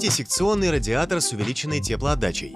Пятисекционный радиатор с увеличенной теплоотдачей.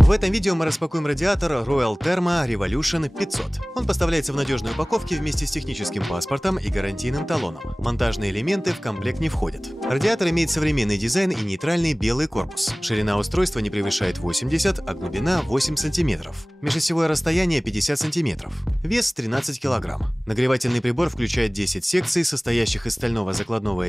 В этом видео мы распакуем радиатор Royal Thermo Revolution 500. Он поставляется в надежной упаковке вместе с техническим паспортом и гарантийным талоном. Монтажные элементы в комплект не входят. Радиатор имеет современный дизайн и нейтральный белый корпус. Ширина устройства не превышает 80, а глубина 8 см. Межосевое расстояние 50 см. Вес 13 кг. Нагревательный прибор включает 10 секций, состоящих из стального закладного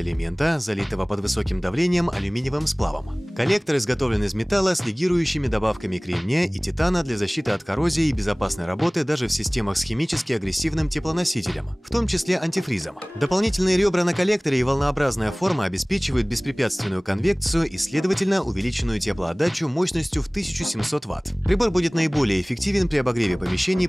элемента, залитого под высоким давлением алюминиевым сплавом. Коллектор изготовлен из металла с легирующими добавками кремния и титана для защиты от коррозии и безопасной работы даже в системах с химически агрессивным теплоносителем, в том числе антифризом. Дополнительные ребра на коллекторе и волнообразная форма обеспечивают беспрепятственную конвекцию и, следовательно, увеличенную теплоотдачу мощностью в 1700 Вт. Прибор будет наиболее эффективен при обогреве помещений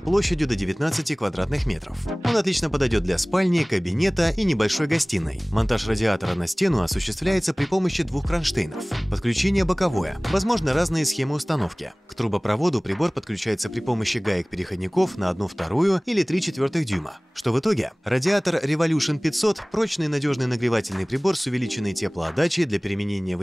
площадью до 19 квадратных метров. Он отлично подойдет для спальни, кабинета и небольшой гостиной. Монтаж радиатора на стену осуществляется при помощи двух кронштейнов. Подключение боковое. Возможно разные схемы установки. К трубопроводу прибор подключается при помощи гаек-переходников на 1 вторую или 3 четвертых дюйма. Что в итоге? Радиатор Revolution 500 – прочный надежный нагревательный прибор с увеличенной теплоотдачей для применения в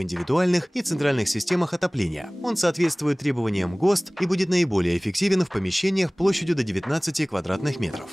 индивидуальных и центральных системах отопления. Он соответствует требованиям ГОСТ и будет наиболее эффективен в помещениях площадью до 19 квадратных метров.